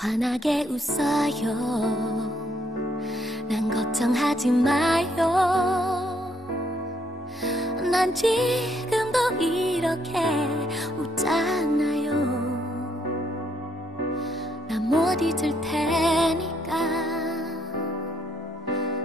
환하게 웃어요. 난 걱정하지 마요. 난 지금도 이렇게 웃잖아요. 난못 잊을 테니까.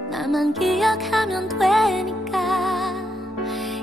나만 기억하면 되니까.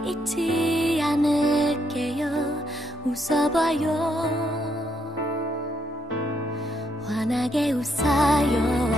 잊지 않을게요. 웃어봐요. 환하게 웃어요.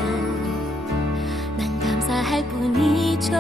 난 감사할 뿐이죠.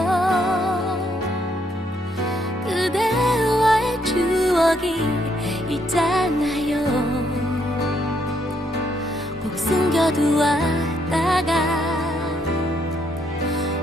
그대와의 추억이 있잖아요. 꼭 숨겨두었다가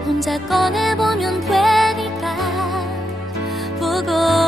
혼자 꺼내보면 되니까 보고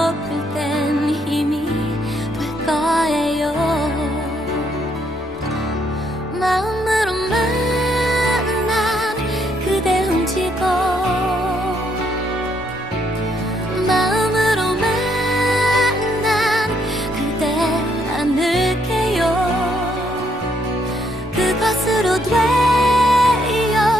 그것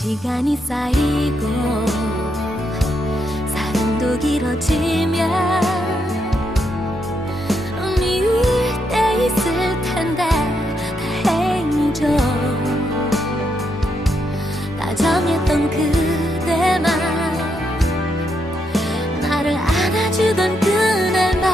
시간이 쌓이고 사랑도 길어지면 미울 때 있을 텐데 다행이죠. 다정했던 그대만 나를 안아주던 그날만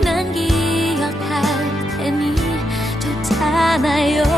난 기억할 테니 좋잖아요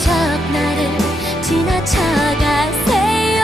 척 나를 지나쳐가세요.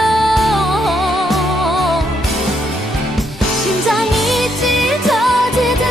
심장이 찢어지듯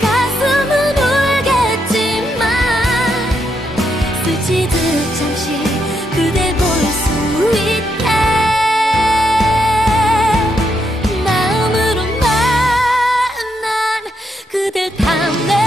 가슴은 울겠지만 스치듯 잠시 그대 볼 수 있게 마음으로 만 난 그댈 탐내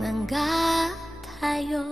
난 같아요